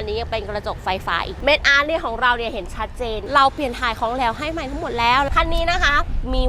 ันนี้ยังเป็นกระจกไฟฟ้าอีกเม็ดอาร์เนี่ยของเราเนี่ยเห็นชัดเจน เราเปลี่ยนถ่ายของแล้วให้ใหม่ทั้งหมดแล้วคันนี้นะคะมี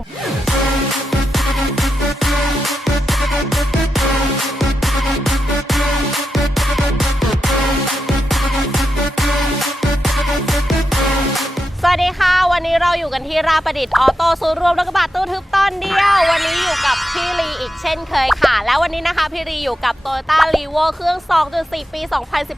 สวัสดีค่ะ วันนี้เราอยู่กันที่ราประดิษฐ์ออโต้ศูนย์รวมรถกระบะตู้ทึบตอนเดียว วันนี้อยู่กับพี่ลีอีกเช่นเคยค่ะ แล้ววันนี้นะคะพี่ลีอยู่กับ t o y ต้ารีโวเครื่อง 2.4 ปี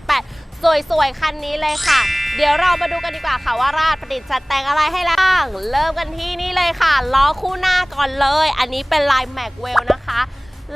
2018 สวยๆ คันนี้เลยค่ะ เดี๋ยวเรามาดูกันดีกว่าค่ะว่าราชประดิษฐ์จัดแต่งอะไรให้แล้วบ้างเริ่มกันที่นี่เลยค่ะล้อคู่หน้าก่อนเลย อันนี้เป็นลายแม็กเวลนะคะ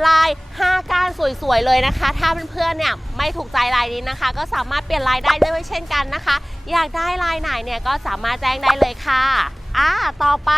ลาย 5 ก้านสวยๆ เลยนะคะ ถ้าเพื่อนๆ เนี่ยไม่ถูกใจลายนี้นะคะ ก็สามารถเปลี่ยนลายได้ด้วยเช่นกันนะคะ อยากได้ลายไหนเนี่ยก็สามารถแจ้งได้เลยค่ะ อ่า ต่อไป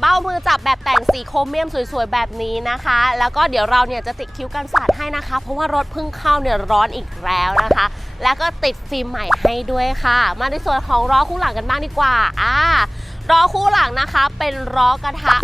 เบ้ามือจับแบบแต่งสีโครเมียมสวยๆ แบบนี้นะคะ แล้วก็เดี๋ยวเราเนี่ยจะติดคิ้วกันสาดให้นะคะ เพราะว่ารถเพิ่งเข้าเนี่ยร้อนอีกแล้วนะคะ แล้วก็ติดฟิล์มใหม่ให้ด้วยค่ะ มาในส่วนของล้อคู่หลังกันบ้างดีกว่าอ่าล้อคู่หลังนะคะ เป็นล้อกระทะ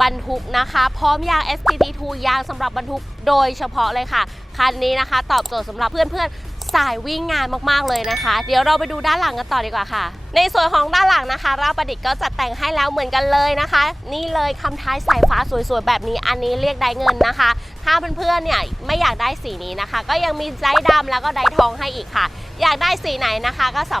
บรรทุกนะคะ พร้อมยาง STT2 ยางสำหรับบรรทุกโดยเฉพาะเลยค่ะ คันนี้นะคะ ตอบโจทย์สำหรับเพื่อนๆ สายวิ่งงานมากๆเลยนะคะ เดี๋ยวเราไปดูด้านหลังกันต่อดีกว่าค่ะ ในส่วนของด้านหลังนะคะราประดิษฐ์ก็จัดแต่งให้แล้วเหมือนกันเลยนะคะ นี่เลยคำท้ายสายฟ้าสวยๆแบบนี้อันนี้เรียกได้เงินนะคะ ถ้าเพื่อนๆเนี่ยไม่อยากได้สีนี้นะคะ ก็ยังมีไดดำแล้วก็ไดทองให้อีกค่ะ อยากได้สีไหนนะคะ ก็สา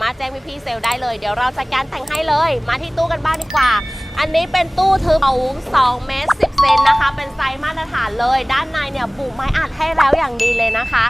มารถแจ้งพี่ๆเซลล์ได้เลยเดี๋ยวเราจัดการแต่งให้เลย มาที่ตู้กันบ้างดีกว่า อันนี้เป็นตู้ทึบเอา2เมตร10เซนนะคะ เป็นไซส์มาตรฐานเลย ด้านในเนี่ยปลูกไม้อัดให้แล้วอย่างดีเลยนะคะ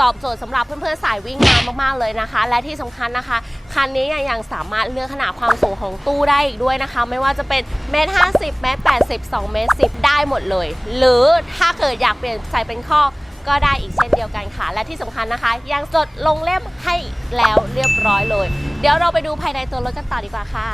ตอบโจทย์สำหรับเพื่อนๆสายวิ่งงานมากๆเลยนะคะ และที่สำคัญนะคะ คันนี้ยังสามารถเลือกขนาดความสูงของตู้ได้อีกด้วยนะคะ ไม่ว่าจะเป็นเมตรห้าสิบเมตรแปดสิบสองเมตรสิบได้หมดเลย หรือถ้าเกิดอยากเปลี่ยนใส่เป็นข้อก็ได้อีกเช่นเดียวกันค่ะ และที่สำคัญนะคะ ยังจดลงเล่มให้แล้วเรียบร้อยเลย เดี๋ยวเราไปดูภายในตัวรถกันต่อดีกว่าค่ะ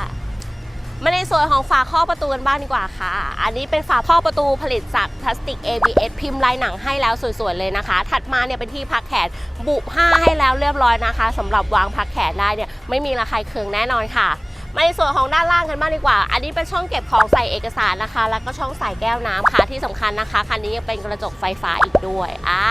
มาในส่วนของฝาข้อประตูกันบ้างดีกว่าค่ะ อันนี้เป็นฝาข้อประตูผลิตจากพลาสติก ABS พิมพ์ลายหนังให้แล้วสวยๆเลยนะคะ ถัดมาเนี่ยเป็นที่พักแขนบุผ้าให้แล้วเรียบร้อยนะคะสำหรับวางพักแขนได้เนี่ยไม่มีระคายเคืองแน่นอนค่ะมาในส่วนของด้านล่างกันบ้างดีกว่า อันนี้เป็นช่องเก็บของใส่เอกสารนะคะ แล้วก็ช่องใส่แก้วน้ำค่ะ ที่สำคัญนะคะ คันนี้ยังเป็นกระจกไฟฟ้าอีกด้วย อ่า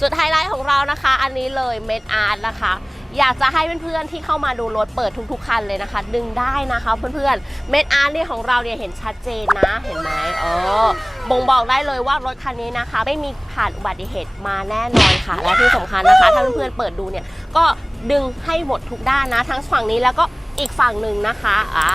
จุดไฮไลท์ของเรานะคะ อันนี้เลยเมดอาร์ตนะคะ อยากจะให้เพื่อนๆที่เข้ามาดูรถเปิดทุกๆคันเลยนะคะ ดึงได้นะคะเพื่อนๆเมดอาร์เนี่ยของเราเนี่ยเห็นชัดเจนนะเห็นไหมเออบ่งบอกได้เลยว่ารถคันนี้นะคะ ไม่มีผ่านอุบัติเหตุมาแน่นอนค่ะ และที่สำคัญนะคะ ถ้าเพื่อนๆเปิดดูเนี่ยก็ดึงให้หมดทุกด้านนะ ทั้งฝั่งนี้แล้วก็อีกฝั่งหนึ่งนะคะอ่า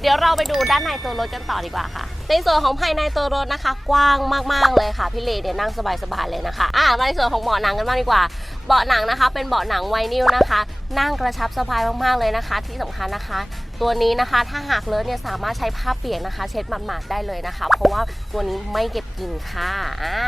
เดี๋ยวเราไปดูด้านในตัวรถกันต่อดีกว่าค่ะ ในส่วนของภายในตัวรถนะคะ กว้างมากๆเลยค่ะพี่เลเนี่ยนั่งสบายๆเลยนะคะอ่ามาในส่วนของเบาะหนังกันบ้างดีกว่า เบาะหนังนะคะ เป็นเบาะหนังไวนิลนะคะ นั่งกระชับสบายมากๆเลยนะคะ ที่สำคัญนะคะ ตัวนี้นะคะถ้าหากเลอะเนี่ยสามารถใช้ผ้าเปียกนะคะ เช็ดหมาดๆได้เลยนะคะ เพราะว่าตัวนี้ไม่เก็บกลิ่นค่ะอ่า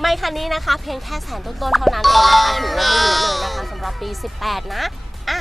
ไม่คันนี้นะคะ เพียงแค่แสนต้นๆเท่านั้นเองนะคะถือว่าไม่เยอะเลยนะคะสำหรับปี 18 นะอะ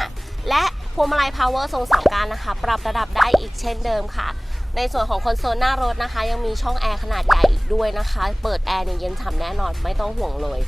และ วงมาลัย power ทรงสามการนะคะ ปรับระดับได้อีกเช่นเดิมค่ะ ในส่วนของคอนโซลหน้ารถนะคะ ยังมีช่องแอร์ขนาดใหญ่อีกด้วยนะคะ เปิดแอร์เนี่ยเย็นฉ่ำแน่นอนไม่ต้องห่วงเลย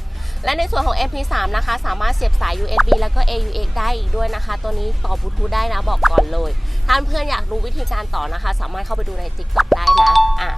และในส่วนของ MP3 นะคะ สามารถเสียบสาย USB แล้วก็ AUX ได้อีกด้วยนะคะ ตัวนี้ต่อบลูทูธได้นะบอกก่อนเลยถ้าเพื่อนอยากรู้วิธีการต่อนะคะ สามารถเข้าไปดูใน TikTok ได้นะอะ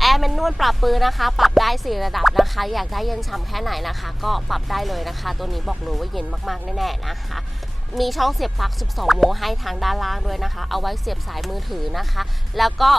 แอร์แมนนวลปรับปืนนะคะ ปรับได้ 4 ระดับนะคะ อยากได้เย็นฉ่ำแค่ไหนนะคะ ก็ปรับได้เลยนะคะ ตัวนี้บอกเลยว่าเย็นมากๆแน่ๆนะคะ มีช่องเสียบปลั๊ก 12 โวลต์ให้ทางด้านล่างด้วยนะคะ เอาไว้เสียบสายมือถือนะคะ แล้วก็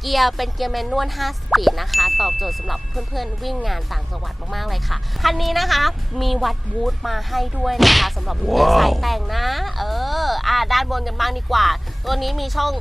เกียร์เป็นเกียร์แมนนวล 5 สปีดนะคะ ตอบโจทย์สำหรับเพื่อนๆ วิ่งงานต่างจังหวัดมากๆเลยค่ะ คันนี้นะคะ มีวัดบูธมาให้ด้วยนะคะสำหรับเพื่อนๆสายแต่งนะ เออ อ่าด้านบนกันบ้างดีกว่า ตัวนี้มีช่อง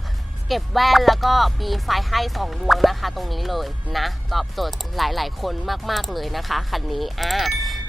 เก็บแว่นแล้วก็มีไฟให้2ดวงนะคะ ตรงนี้เลยนะตอบโจทย์หลาย ๆ คนมาก ๆ เลยนะคะคันนี้อ่า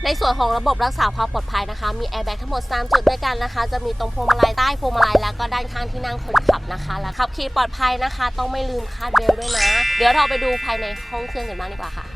ในส่วนของระบบรักษาความปลอดภัยนะคะ มีแอร์แบ็กทั้งหมด 3 จุดด้วยกันนะคะ จะมีตรงพวงมาลัยใต้พวงมาลัยแล้วก็ด้านข้างที่นั่งคนขับนะคะและขับขี่ปลอดภัยนะคะ ต้องไม่ลืมคาดเบลด้วยนะ เดี๋ยวเราไปดูภายในห้องเครื่องกันบ้างดีกว่าค่ะ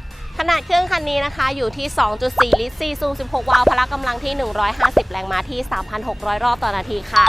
นาดเครื่องคันนี้นะคะ อยู่ที่ 2.4 ลิตร4ซู16 วาล์วพละกำลังที่ 150 แรงม้าที่ 3,600 รอบต่อนาทีค่ะ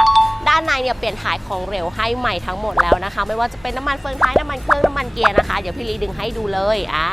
ด้านในเนี่ยเปลี่ยนถ่ายของเร็วให้ใหม่ทั้งหมดแล้วนะคะ ไม่ว่าจะเป็นน้ำมันเฟืองท้ายน้ำมันเครื่องน้ำมันเกียร์นะคะ เดี๋ยวพี่ลีดึงให้ดูเลยอ่า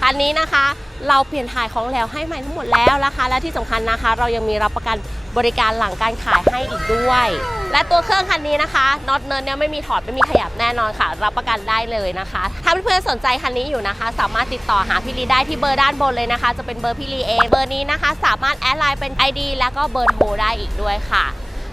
คันนี้นะคะ เราเปลี่ยนถ่ายของแล้วให้ใหม่ทั้งหมดแล้วนะคะ และที่สำคัญนะคะ เรายังมีรับประกัน บริการหลังการขายให้อีกด้วย และตัวเครื่องคันนี้นะคะน็อตเนิร์ดเนี่ยไม่มีถอดไม่มีขยับแน่นอนค่ะ รับประกันได้เลยนะคะ ถ้าเพื่อนๆสนใจคันนี้อยู่นะคะ สามารถติดต่อหาพี่ลีได้ที่เบอร์ด้านบนเลยนะคะ จะเป็นเบอร์พี่ลีเองเบอร์นี้นะคะ สามารถแอดไลน์เป็น ID แล้วก็เบอร์โทรได้อีกด้วยค่ะ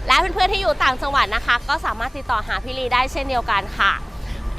และเพื่อนๆที่อยู่ต่างจังหวัดนะคะ ก็สามารถติดต่อหาพี่ลีได้เช่นเดียวกันค่ะ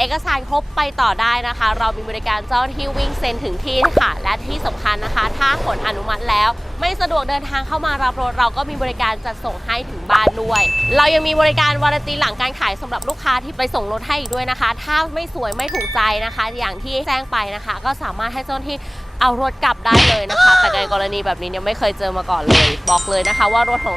เอกสารครบไปต่อได้นะคะ เรามีบริการเจ้าหน้าที่วิ่งเซ็นถึงที่ค่ะ และที่สำคัญนะคะ ถ้าผลอนุมัติแล้ว ไม่สะดวกเดินทางเข้ามารับรถเราก็มีบริการจัดส่งให้ถึงบ้านด้วย เรายังมีบริการวารันตีหลังการขายสำหรับลูกค้าที่ไปส่งรถให้อีกด้วยนะคะ ถ้าไม่สวยไม่ถูกใจนะคะ อย่างที่แจ้งไปนะคะ ก็สามารถให้เจ้าหน้าที่เอารถกลับได้เลยนะคะ แต่ในกรณีแบบนี้เนี่ยไม่เคยเจอมาก่อนเลย บอกเลยนะคะ ว่ารถของ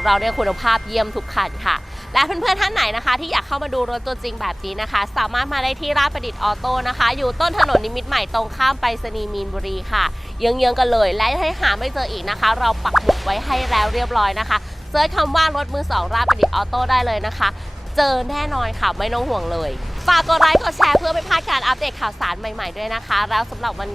เราเนี่ยคุณภาพเยี่ยมทุกคันค่ะ และเพื่อนๆท่านไหนนะคะ ที่อยากเข้ามาดูรถตัวจริงแบบนี้นะคะ สามารถมาได้ที่ราชประดิษฐ์ออโต้นะคะ อยู่ต้นถนนนิมิตใหม่ตรงข้ามไปรษณีย์มีนบุรีค่ะเยื้องๆกันเลย และให้หาไม่เจออีกนะคะ เราปักหมุดไว้ให้แล้วเรียบร้อยนะคะเซิร์ชคำว่ารถมือสองราชประดิษฐ์ออโต้ได้เลยนะคะ เจอแน่นอนค่ะไม่ต้องห่วงเลยฝากกดไลค์กดแชร์เพื่อไม่พลาดการอัปเดตข่าวสารใหม่ๆด้วยนะคะ แล้วสำหรับวัน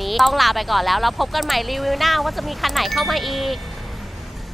นี้ต้องลาไปก่อนแล้วเราพบกันใหม่รีวิวหน้าว่าจะมีคันไหนเข้ามาอีก